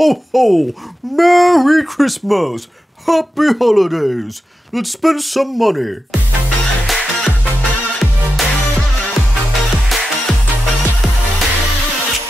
ho, ho! Merry Christmas! Happy holidays! Let's spend some money!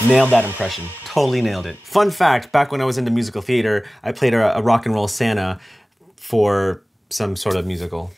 Nailed that impression. Totally nailed it. Fun fact, back when I was into musical theater, I played a, a rock and roll Santa for some sort of musical.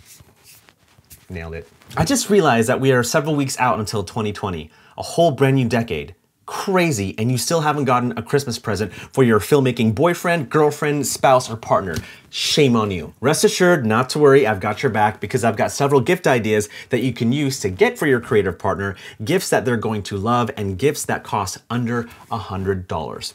Nailed it. I just realized that we are several weeks out until 2020, a whole brand new decade crazy and you still haven't gotten a Christmas present for your filmmaking boyfriend, girlfriend, spouse, or partner, shame on you. Rest assured, not to worry, I've got your back because I've got several gift ideas that you can use to get for your creative partner, gifts that they're going to love, and gifts that cost under a $100.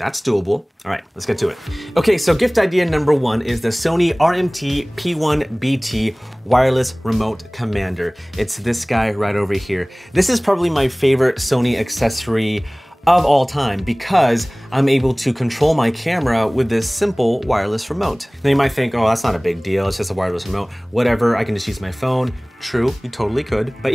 That's doable. All right, let's get to it. Okay, so gift idea number one is the Sony RMT P1BT wireless remote commander. It's this guy right over here. This is probably my favorite Sony accessory of all time because I'm able to control my camera with this simple wireless remote. Now you might think, oh, that's not a big deal. It's just a wireless remote. Whatever, I can just use my phone. True, you totally could. But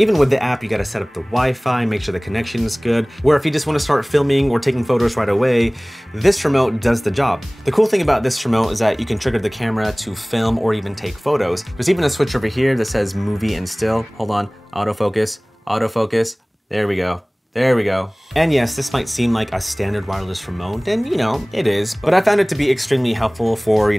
even with the app, you gotta set up the Wi-Fi, make sure the connection is good. Where if you just wanna start filming or taking photos right away, this remote does the job. The cool thing about this remote is that you can trigger the camera to film or even take photos. There's even a switch over here that says movie and still. Hold on, autofocus, autofocus. There we go. There we go. And yes, this might seem like a standard wireless remote, and you know, it is, but I found it to be extremely helpful for, you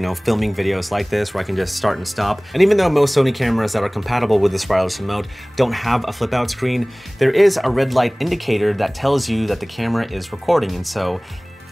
know, filming videos like this where I can just start and stop. And even though most Sony cameras that are compatible with this wireless remote don't have a flip out screen, there is a red light indicator that tells you that the camera is recording. And so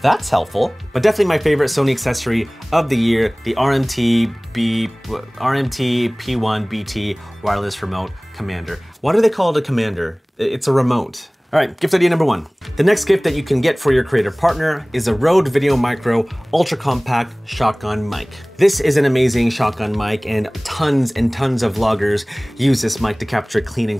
that's helpful. But definitely my favorite Sony accessory of the year, the RMT B RMT P1 BT wireless remote commander. Why do they call it a commander? It's a remote. All right, gift idea number one. The next gift that you can get for your creative partner is a Rode Video Micro Ultra Compact Shotgun Mic. This is an amazing shotgun mic and tons and tons of vloggers use this mic to capture clean and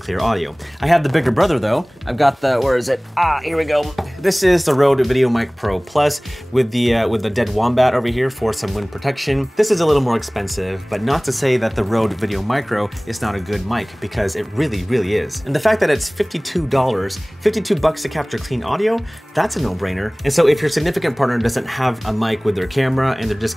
clear audio. I have the bigger brother though. I've got the, where is it? Ah, here we go. This is the Rode Video Mic Pro Plus with the, uh, with the dead wombat over here for some wind protection. This is a little more expensive, but not to say that the Rode Video Micro is not a good mic because it really, really is. And the fact that it's $52, 52 bucks to capture clean audio, that's a no-brainer. And so if your significant partner doesn't have a mic with their camera and they're just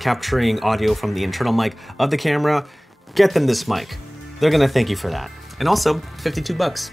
capturing audio from the internal mic of the camera, get them this mic. They're gonna thank you for that. And also, 52 bucks.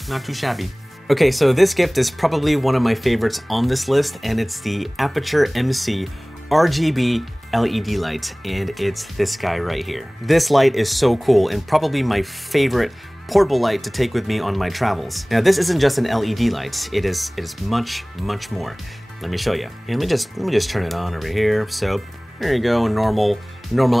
Not too shabby. Okay, so this gift is probably one of my favorites on this list, and it's the Aputure MC RGB LED light, and it's this guy right here. This light is so cool and probably my favorite portable light to take with me on my travels. Now this isn't just an LED light, it is, it is much, much more. Let me show you. let me just let me just turn it on over here. So there you go, normal, normal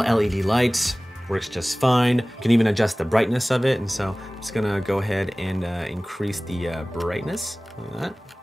LED light. Works just fine. You can even adjust the brightness of it. And so I'm just gonna go ahead and uh, increase the uh, brightness. Like that.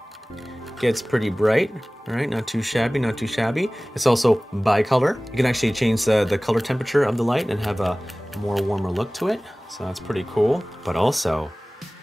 Gets pretty bright, all right, not too shabby, not too shabby. It's also bicolor. You can actually change the, the color temperature of the light and have a more warmer look to it. So that's pretty cool. But also,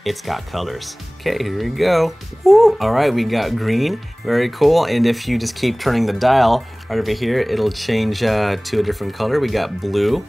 it's got colors. Okay, here we go. Woo! All right, we got green, very cool. And if you just keep turning the dial right over here, it'll change uh, to a different color. We got blue.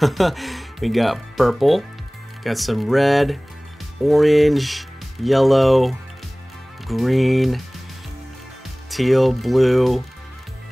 we got purple. Got some red, orange, yellow, green, teal, blue,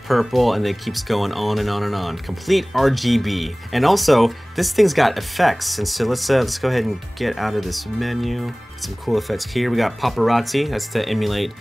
purple, and it keeps going on and on and on. Complete RGB. And also, this thing's got effects. And so let's uh, let's go ahead and get out of this menu. Some cool effects here. We got paparazzi. That's to emulate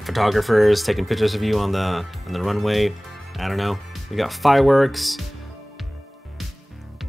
photographers taking pictures of you on the on the runway. I don't know. We got fireworks.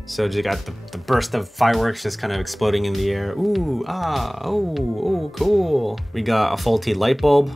So you got the, the burst of fireworks just kind of exploding in the air. Ooh, ah, oh, oh, cool. We got a faulty light bulb.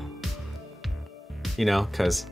You know, because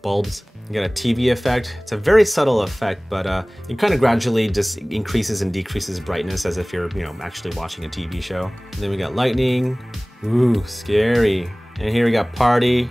bulbs. You got a TV effect. It's a very subtle effect, but uh, it kind of gradually just increases and decreases brightness as if you're, you know, actually watching a TV show. And then we got lightning. Ooh, scary. And here we got party.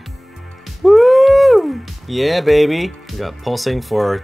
Woo! Yeah, baby. We got pulsing for,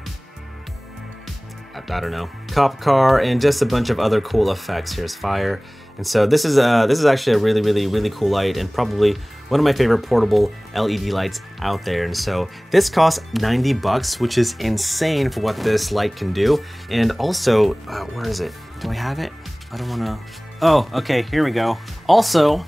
I, don't know, cop car, and just a bunch of other cool effects. Here's fire. And so this is uh, this is actually a really, really, really cool light and probably one of my favorite portable LED lights out there. And so this costs 90 bucks, which is insane for what this light can do. And also, uh, where is it? Do I have it? I don't wanna, oh, okay, here we go. Also,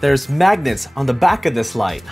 there's magnets on the back of this light.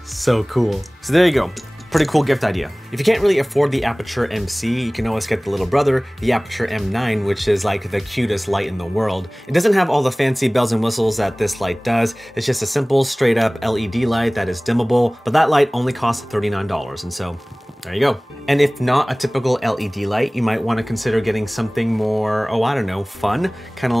So cool. So there you go. Pretty cool gift idea. If you can't really afford the Aputure MC, you can always get the little brother, the Aputure M9, which is like the cutest light in the world. It doesn't have all the fancy bells and whistles that this light does. It's just a simple, straight up LED light that is dimmable, but that light only costs $39. And so there you go. And if not a typical LED light, you might want to consider getting something more, oh, I don't know, fun, kind of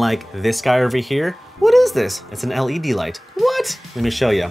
like this guy over here. What is this? It's an LED light. What? Let me show you.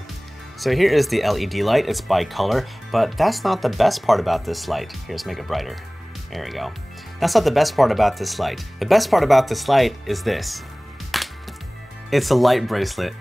So here is the LED light, it's bi-color, but that's not the best part about this light. Here's make it brighter. There we go. That's not the best part about this light. The best part about this light is this. It's a light bracelet.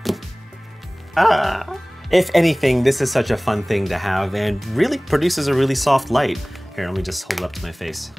Ah. If anything, this is such a fun thing to have and really produces a really soft light. Here, let me just hold it up to my face.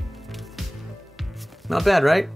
Not bad, right?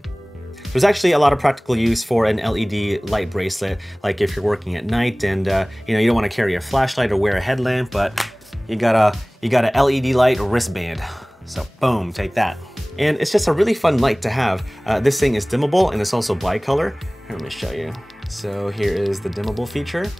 There's actually a lot of practical use for an LED light bracelet, like if you're working at night and uh, you know you don't want to carry a flashlight or wear a headlamp, but you got a you got a LED light wristband. So boom, take that. And it's just a really fun light to have. Uh, this thing is dimmable and it's also bicolor. Here, let me show you. So here is the dimmable feature.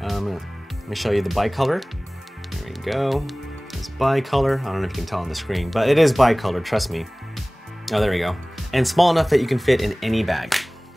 Um, let me show you the bicolor. There we go. It's bicolor. I don't know if you can tell on the screen, but it is bicolor, trust me. Oh, there we go and small enough that you can fit in any bag.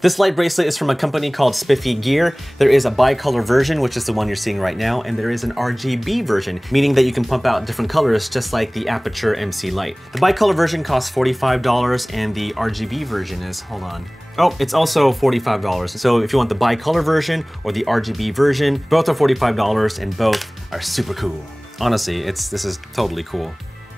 This light bracelet is from a company called Spiffy Gear. There is a bi-color version, which is the one you're seeing right now, and there is an RGB version, meaning that you can pump out different colors just like the Aputure MC light. The bi-color version costs $45 and the RGB version is, hold on, Oh, it's also $45. So if you want the bi-color version or the RGB version, both are $45 and both are super cool. Honestly, it's this is totally cool.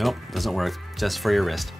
Nope, doesn't work. Just for your wrist.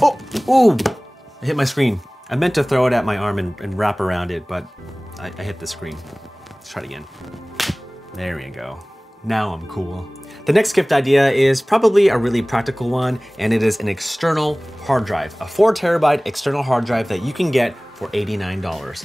Oh, ooh, I hit my screen. I meant to throw it at my arm and, and wrap around it, but I, I hit the screen. Let's try it again. There we go. Now I'm cool. The next gift idea is probably a really practical one, and it is an external hard drive, a four terabyte external hard drive that you can get for $89.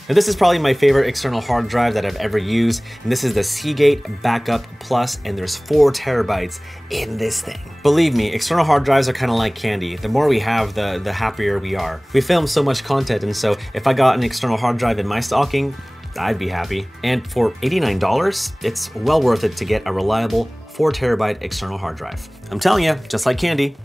Now this is probably my favorite external hard drive that I've ever used, and this is the Seagate Backup Plus, and there's four terabytes in this thing. Believe me, external hard drives are kind of like candy. The more we have, the, the happier we are. We film so much content, and so if I got an external hard drive in my stocking, I'd be happy. And for $89, it's well worth it to get a reliable 4 terabyte external hard drive. I'm telling you, just like candy.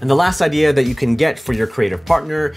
And the last idea that you can get for your creative partner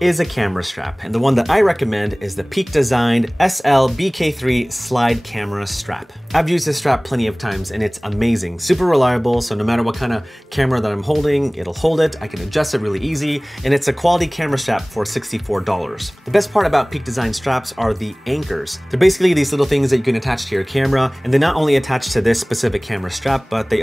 is a camera strap. And the one that I recommend is the Peak Designed SL BK3 slide camera strap. I've used this strap plenty of times and it's amazing, super reliable. So no matter what kind of camera that I'm holding, it'll hold it. I can adjust it really easy. And it's a quality camera strap for $64. The best part about Peak Design straps are the anchors. They're basically these little things that you can attach to your camera. And they not only attach to this specific camera strap, but they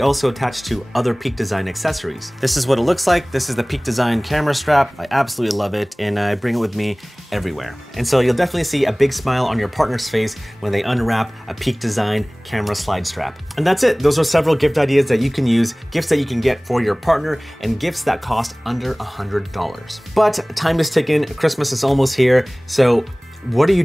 also attach to other Peak Design accessories. This is what it looks like. This is the Peak Design camera strap. I absolutely love it and I bring it with me everywhere. And so you'll definitely see a big smile on your partner's face when they unwrap a Peak Design camera slide strap. And that's it. Those are several gift ideas that you can use, gifts that you can get for your partner, and gifts that cost under $100. But time is ticking, Christmas is almost here, so what are you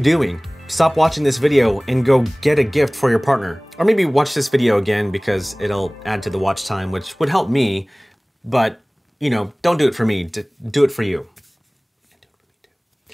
doing? Stop watching this video and go get a gift for your partner. Or maybe watch this video again because it'll add to the watch time, which would help me, but you know, don't do it for me, do it for you.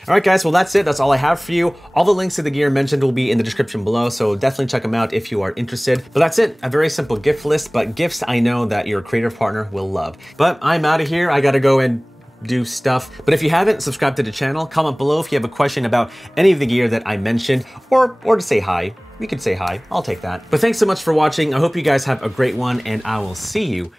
All right, guys, well, that's it. That's all I have for you. All the links to the gear mentioned will be in the description below, so definitely check them out if you are interested. But that's it, a very simple gift list, but gifts I know that your creative partner will love. But I'm out of here. I gotta go and do stuff. But if you haven't, subscribe to the channel. Comment below if you have a question about any of the gear that I mentioned, or, or to say hi. We could say hi, I'll take that. But thanks so much for watching. I hope you guys have a great one, and I will see you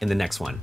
in the next one.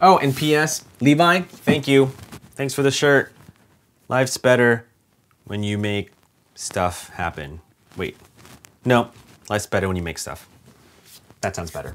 Oh, and P.S. Levi, thank you. Thanks for the shirt. Life's better when you make stuff happen. Wait, no, life's better when you make stuff. That sounds better.